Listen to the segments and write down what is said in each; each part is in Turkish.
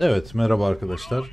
Evet, merhaba arkadaşlar.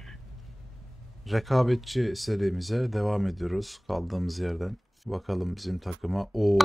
Rekabetçi serimize devam ediyoruz kaldığımız yerden. Bakalım bizim takıma. Oo.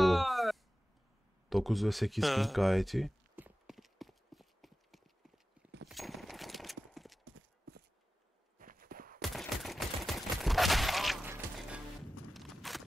9 ve 8 Ha. ping gayet iyi.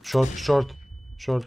Short, short, short.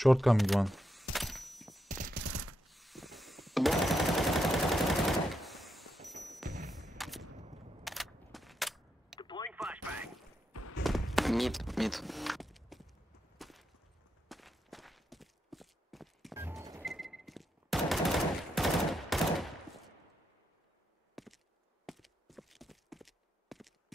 Short coming one. Mid, mid.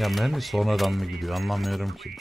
Ya mermi sonradan mı gidiyor anlamıyorum ki.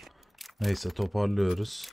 Neyse toparlıyoruz.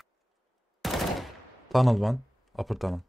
Tunnel one. Upper tunnel.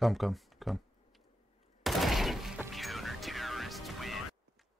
Come come come.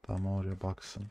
Tamam oraya baksın.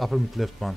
Upper mid left one.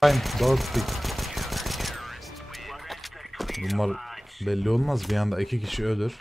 Fine, door pick. Bunlar belli olmaz bir anda iki kişi ölür.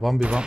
One bir one.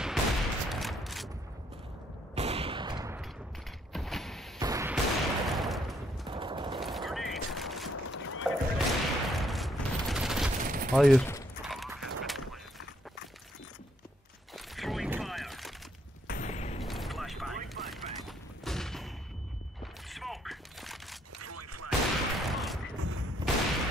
Hayır.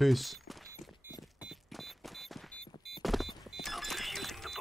Diffuse.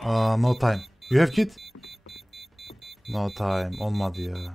Aa, no time. You have kit? No time. Olmadı ya.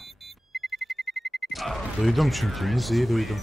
Duydum çünkü. Müziği duydum.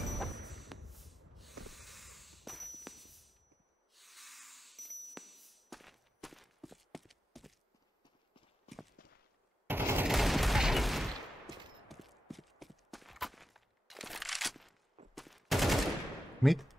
Mid?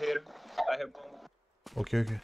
Here. I have. Okay, okay.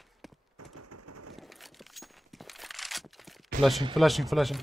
Flashing, flashing, flashing.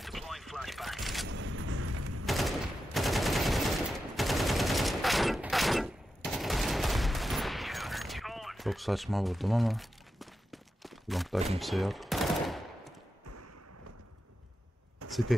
Çok saçma vurdum ama. Long'da kimse yok. City.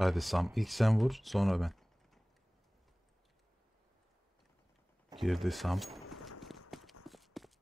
Hadi Sam. İlk sen vur, sonra ben. Girdi Sam.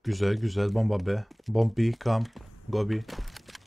Güzel güzel bomba be. Bombi, kam, gobi.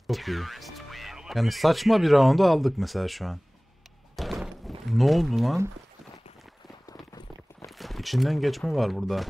Çok iyi. Yani saçma bir roundu aldık mesela şu an. Ne oldu lan? İçinden geçme var burada.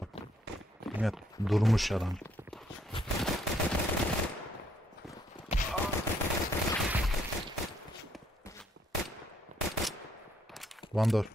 Bak. Durmuş adam. One door.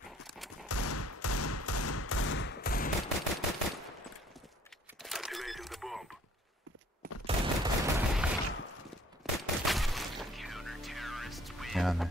Yani.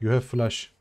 You have flash.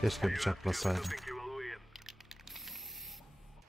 Keşke bıçaklasaydım.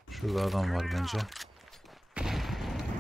Şurada adam var bence.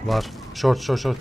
Var. Short short short.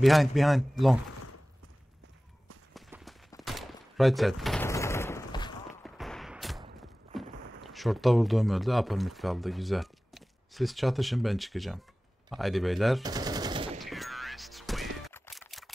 Behind behind long. Right side. Short'ta vurduğum öldü. Upper kaldı. Güzel. Siz çatışın ben çıkacağım. Haydi beyler.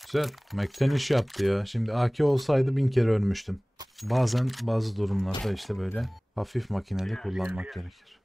Güzel. Mac'ten yaptı ya. Şimdi AK olsaydı bin kere ölmüştüm. Bazen bazı durumlarda işte böyle hafif makineli kullanmak gerekir.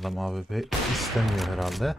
Adam AWP istemiyor herhalde.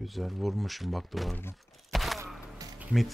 Güzel vurmuşum bak duvardan. Mid.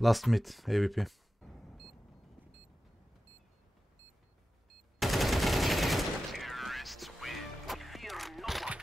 Last mid AWP.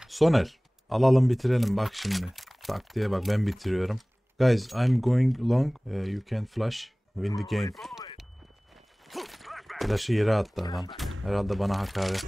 Soner. Alalım bitirelim bak şimdi. Taktiğe bak ben bitiriyorum. Guys I'm going long. Uh, you can flash. Win the game. Flash'ı yere attı adam. Herhalde bana hakaret.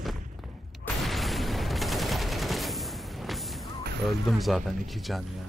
Öldüm zaten iki can ya.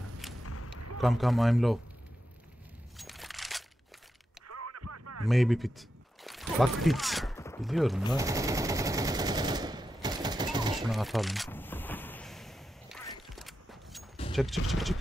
Come come I'm low. Maybe pit. Bak pit. Biliyorum da. Şunu şunu atalım. Çık çık çık çık.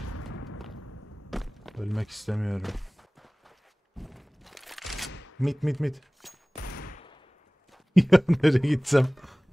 Ölmek istemiyorum. Mit mit mit. ya nereye gitsem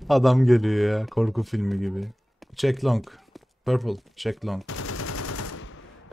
adam geliyor ya korku filmi gibi. Check long. Purple. Check long.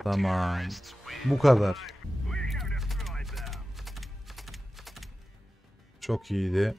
Tamam. Bu kadar. Çok iyiydi.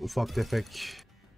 Ufak tefek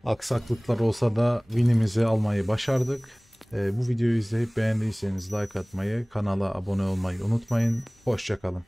aksaklıklar olsa da winimizi almayı başardık. Ee, bu videoyu izleyip beğendiyseniz like atmayı, kanala abone olmayı unutmayın. Hoşçakalın.